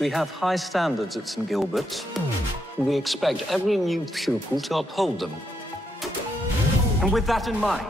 We have high standards at St Gilbert's. We expect every new pupil to uphold them. And with that in mind,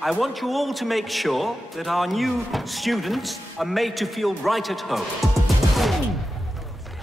I want you all to make sure that our new students are made to feel right at home.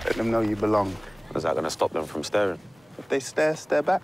Let them know you belong. Is that going to stop them from staring? If they stare, stare back.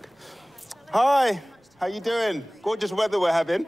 Hi, how are you doing? Gorgeous weather we're having.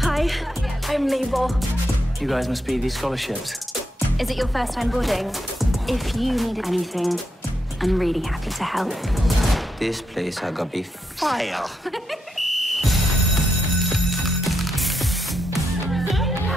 Hi, I'm Mabel. You guys must be these scholarships. Is it your first time boarding? If you needed anything, I'm really happy to help. This place I got to be fire.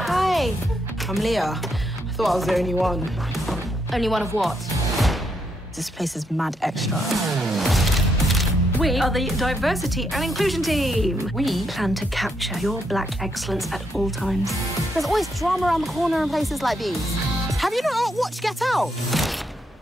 Hi, I'm Leah. I thought I was the only one. Only one of what? This place is mad extra. We are the diversity and inclusion team. We plan to capture your black excellence at all times. There's always drama around the corner in places like these. Have you not watched Get Out?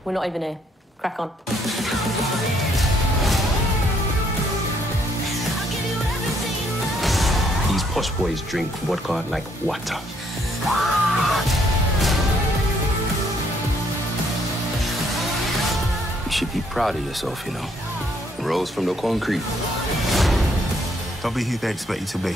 We're not even here. Crack on. These posh boys drink vodka like water. You should be proud of yourself, you know. Rose from the concrete. Don't be who they expect you to be.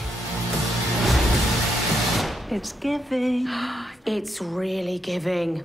It's giving. It's really giving.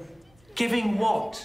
Giving what?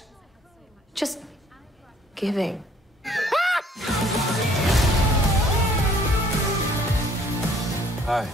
Just giving. Hi.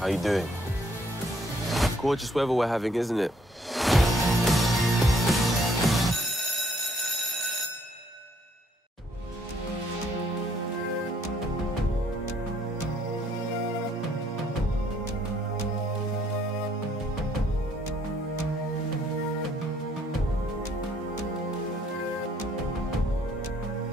How you doing? Gorgeous weather we're having, isn't it?